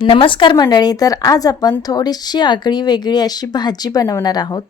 नमस्कार मंडळी तर आज आपण थोडीशी आगळी वेगळी अशी भाजी बनवणार आहोत.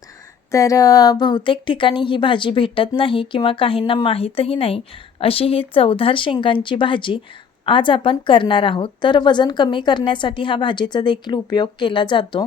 तर बहुतेक ठिकाणी ही भाजी भेटत नाही किंवा काहींना माहीतही नाही अशी ही चवदार शेंगांची भाजी आज आपण करणार आहोत. तर वजन कमी करण्यासाठी हा भाजीचा देखील उपयोग केला जातो.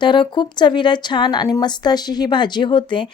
तर खूप चवीला छान आणि मस्त अशी ही भाजी होते.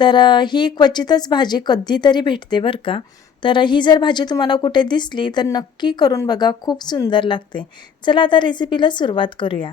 तर ही क्वचितच भाजी कधीतरी भेटते बरं का. तर ही जर भाजी तुम्हाला कुठे दिसली तर नक्की करून बघा खूप सुंदर लागते. चला आता रेसिपीला सुरुवात करूया.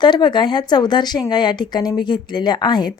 तर बघा ह्या चवदार शेंगा या ठिकाणी मी घेतलेल्या आहेत.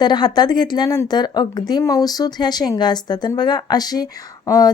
तर हातात घेतल्यानंतर अगदी मऊसूत ह्या शेंगा असतात. आणि बघा अशी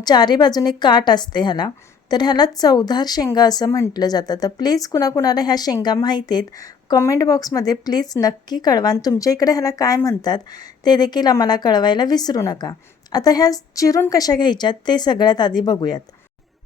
चारी बाजूने काट असते ह्याला. तर ह्याला चवदार शेंगा असं म्हटलं जातं. तर प्लीज कुणाकुणाला ह्या शेंगा माहीत आहेत कमेंट बॉक्समध्ये प्लीज नक्की कळवा. आणि तुमच्या इकडे ह्याला काय म्हणतात ते देखील आम्हाला कळवायला विसरू नका. आता ह्या चिरून कशा घ्यायच्यात ते सगळ्यात आधी बघूयात.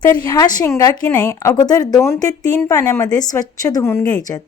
तर ह्या शेंगा की नाही अगोदर दोन ते तीन पाण्यामध्ये स्वच्छ धुवून घ्यायच्यात.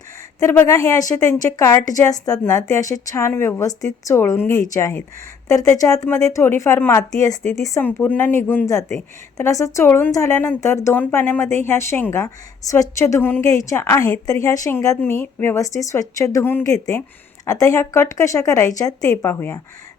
तर बघा हे असे त्यांचे काट जे असतात ना ते असे छान व्यवस्थित चोळून घ्यायचे आहेत. तर त्याच्या आतमध्ये थोडीफार माती असते ती संपूर्ण निघून जाते. तर असं चोळून झाल्यानंतर दोन पाण्यामध्ये ह्या शेंगा स्वच्छ धुवून घ्यायच्या आहेत. तर ह्या शेंगात मी व्यवस्थित स्वच्छ धुवून घेते. आता ह्या कट कशा करायच्या ते पाहूया.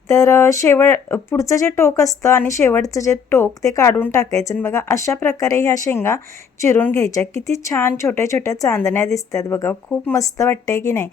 तर अ, शेवट पुढचं जे टोक असतं आणि शेवटचं जे टोक ते काढून टाकायचं. आणि बघा अशा प्रकारे ह्या शेंगा चिरून घ्यायच्या. किती छान छोट्या छोट्या चांदण्या दिसतात बघा. खूप मस्त वाटते की नाही?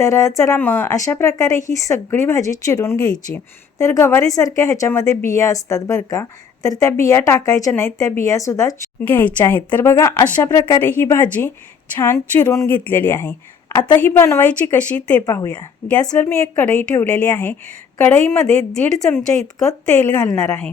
तर चला मग अशा प्रकारे ही सगळी भाजी चिरून घ्यायची. तर गवारीसारख्या ह्याच्यामध्ये बिया असतात बरं का? तर त्या बिया टाकायच्या नाहीत. त्या बियासुद्धा घ्यायच्या आहेत. तर बघा अशा प्रकारे ही भाजी छान चिरून घेतलेली आहे. आता ही बनवायची कशी ते पाहूया. गॅसवर मी एक कढई ठेवलेली आहे. कढईमध्ये दीड चमचा इतकं तेल घालणार आहे.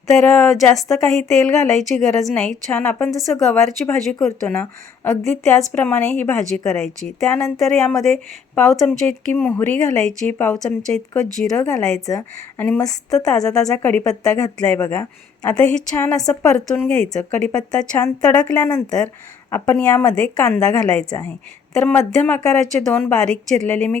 तर जास्त काही तेल घालायची गरज नाही. छान आपण जसं गवारची भाजी करतो ना अगदी त्याचप्रमाणे ही भाजी करायची. त्यानंतर यामध्ये पाव चमचा इतकी मोहरी घालायची पाव चमचा इतकं जिरं घालायचं आणि मस्त ताजा ताजा कढीपत्ता घातला आहे बघा. आता हे छान असं परतून घ्यायचं. कढीपत्ता छान तडकल्यानंतर आपण यामध्ये कांदा घालायचा आहे. तर मध्यम आकाराचे दोन बारीक चिरलेले मी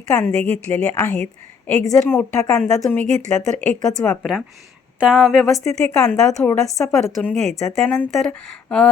कांदे घेतलेले आहेत. एक जर मोठा कांदा तुम्ही घेतला तर एकच वापरा. तर व्यवस्थित हे कांदा थोडासा परतून घ्यायचा. त्यानंतर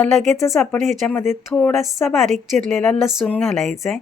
लगेचच आपण ह्याच्यामध्ये थोडासा बारीक चिरलेला लसूण घालायचा आहे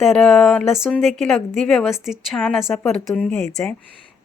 तर लसूण देखील अगदी व्यवस्थित छान असा परतून घ्यायचा आहे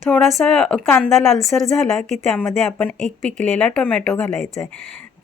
थोडासा कांदा लालसर झाला की त्यामध्ये आपण एक पिकलेला टोमॅटो घालायचा आहे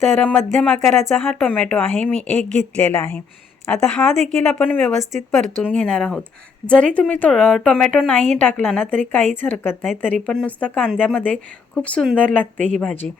तर मध्यम आकाराचा हा टोमॅटो आहे. मी एक घेतलेला आहे. आता हा देखील आपण व्यवस्थित परतून घेणार आहोत. जरी तुम्ही तो टोमॅटो नाही टाकला ना तरी काहीच हरकत नाही. तरी पण नुसतं कांद्यामध्ये खूप सुंदर लागते ही भाजी.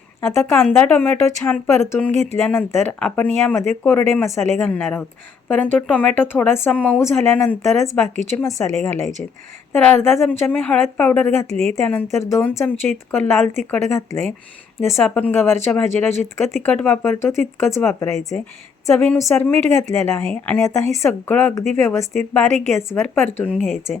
आता कांदा टोमॅटो छान परतून घेतल्यानंतर आपण यामध्ये कोरडे मसाले घालणार आहोत. परंतु टोमॅटो थोडासा मऊ झाल्यानंतरच बाकीचे मसाले घालायचे. तर अर्धा चमचा मी हळद पावडर घातली त्यानंतर दोन चमचे इतकं लाल तिखट घातलं आहे जसं आपण गवारच्या भाजीला जितकं तिखट वापरतो तितकंच वापरायचं. चवीनुसार मीठ घातलेलं आहे आणि आता हे सगळं अगदी व्यवस्थित बारीक गॅसवर परतून घ्यायचं. आहे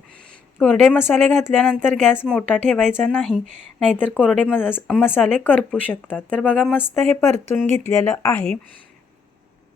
कोरडे मसाले घातल्यानंतर गॅस मोठा ठेवायचा नाही नाहीतर कोरडे मस मसाले करपू शकतात. तर बघा मस्त हे परतून घेतलेलं आहे.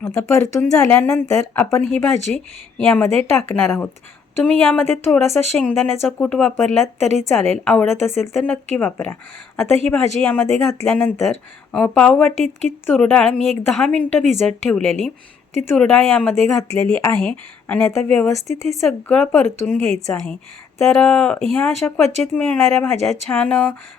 आता परतून झाल्यानंतर आपण ही भाजी यामध्ये टाकणार आहोत. तुम्ही यामध्ये थोडासा शेंगदाण्याचा कूट वापरलात तरी चालेल. आवडत असेल तर नक्की वापरा. आता ही भाजी यामध्ये घातल्यानंतर पाववाटी इतकी तुरडाळ मी एक दहा मिनटं भिजत ठेवलेली. ती तुरडाळ यामध्ये घातलेली आहे आणि आता व्यवस्थित हे सगळं परतून घ्यायचं आहे. तर ह्या अशा क्वचित मिळणाऱ्या भाज्या छान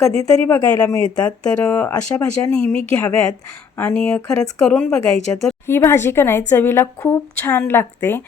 कधीतरी बघायला मिळतात. तर अशा भाज्या नेहमी घ्याव्यात आणि खरंच करून बघायच्या. तर ही भाजी का नाही चवीला खूप छान लागते.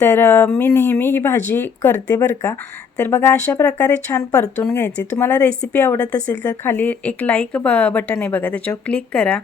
तर मी नेहमी ही भाजी करते बरं का. तर बघा अशा प्रकारे छान परतून घ्यायचे. तुम्हाला रेसिपी आवडत असेल तर खाली एक लाईक ब बटन आहे बघा त्याच्यावर क्लिक करा.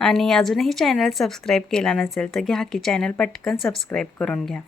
आणि अजूनही चॅनल सबस्क्राईब केला नसेल तर घ्या की चॅनल पटकन सबस्क्राईब करून घ्या.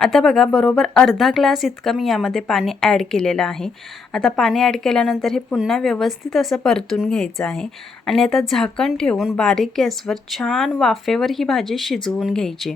आता बघा बरोबर अर्धा ग्लास इतकं मी यामध्ये पाणी ॲड केलेलं आहे. आता पाणी ॲड केल्यानंतर हे पुन्हा व्यवस्थित असं परतून घ्यायचं आहे. आणि आता झाकण ठेवून बारीक गॅसवर छान वाफेवर ही भाजी शिजवून घ्यायची.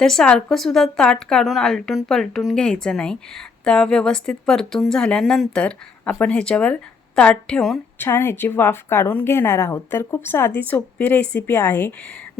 तर सारखंसुद्धा ताट काढून आलटून पलटून घ्यायचं नाही. तर व्यवस्थित परतून झाल्यानंतर आपण ह्याच्यावर ताट ठेवून छान ह्याची वाफ काढून घेणार आहोत. तर खूप साधी सोपी रेसिपी आहे.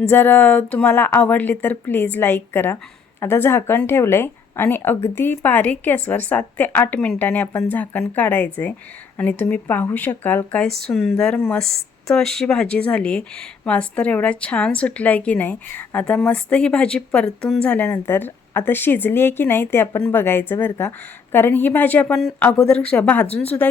जर तुम्हाला आवडली तर प्लीज लाईक करा. आता झाकण ठेवलं आहे आणि अगदी बारीक गॅसवर सात ते आठ मिनिटांनी आपण झाकण काढायचं आहे आणि तुम्ही पाहू शकाल काय सुंदर मस्त अशी भाजी झाली. आहे वास तर एवढा छान सुटला आहे की नाही. आता मस्त ही भाजी परतून झाल्यानंतर आता शिजली आहे की नाही ते आपण बघायचं बरं का. कारण ही भाजी आपण अगोदर श भाजूनसुद्धा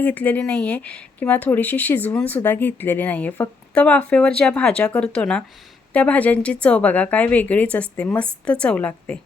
घेतलेली नाही आहे किंवा थोडीशी शिजवूनसुद्धा घेतलेली नाही आहे फक्त वाफेवर ज्या भाज्या करतो ना त्या भाज्यांची चव बघा काय वेगळीच असते. मस्त चव लागते.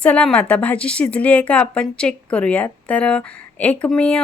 चला मग आता भाजी शिजली आहे का आपण चेक करूया. तर एक मी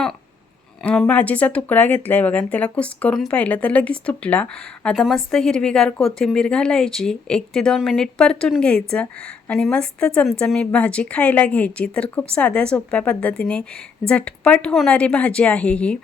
भाजीचा तुकडा घेतला आहे बघा आणि त्याला कुस्करून पाहिलं तर लगेच तुटला. आता मस्त हिरवीगार कोथिंबीर घालायची एक ते दोन मिनिट परतून घ्यायचं आणि मस्त चमचमी भाजी खायला घ्यायची. तर खूप साध्या सोप्या पद्धतीने झटपट होणारी भाजी आहे ही.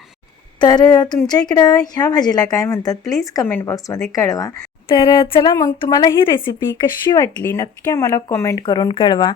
तर तुमच्या इकडं ह्या भाजीला काय म्हणतात प्लीज कमेंट बॉक्समध्ये कळवा. तर चला मग तुम्हाला ही रेसिपी कशी वाटली नक्की आम्हाला कमेंट करून कळवा.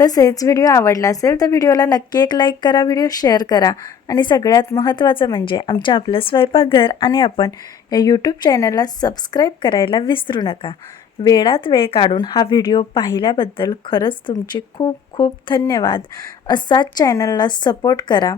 तसेच व्हिडिओ आवडला असेल तर व्हिडिओला नक्की एक लाईक करा व्हिडिओ शेअर करा. आणि सगळ्यात महत्त्वाचं म्हणजे आमच्या आपलं स्वयंपाकघर आणि आपण या यूट्यूब चॅनलला सबस्क्राईब करायला विसरू नका. वेळात वेळ काढून हा व्हिडिओ पाहिल्याबद्दल खरंच तुमचे खूप खूप धन्यवाद. असाच चॅनलला सपोर्ट करा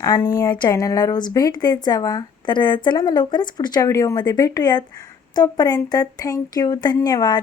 आणि चॅनलला रोज भेट देत जावा. तर चला मग लवकरच पुढच्या व्हिडिओमध्ये भेटूयात. तोपर्यंत थँक्यू धन्यवाद.